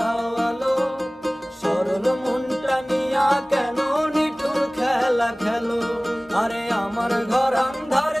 দাওয়ালো, সরল মনটা নিয়া কেন নিঠুর খেলা খেলো? আরে আমার ঘর আন্ধার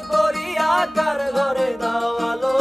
ঘরে দাওয়ালো?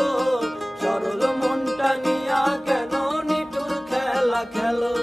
সরল মনটা নিয়া কেন নিঠুর খেলা খেলো?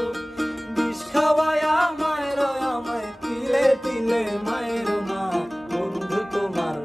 বন্ধু তোমার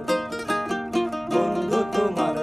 বন্ধু তোমার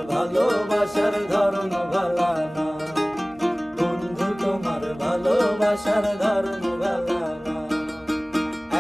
ভালোবাসার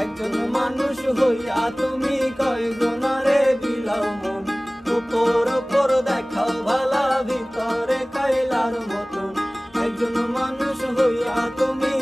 একজন মানুষ হইয়া তুমি কয়জনারে বিলাও মন? উপর উপর দেখাও ভালা, ভিতরে কাইলার মতন। একজন মানুষ হইয়া তুমি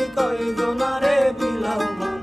বিলাও মন?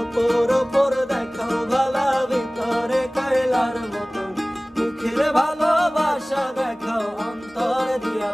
উপর উপর দেখাও ভালা, ভিতরে কাইলার মতন। মুখের ভালোবাসা দেখাও, অন্তর দিয়া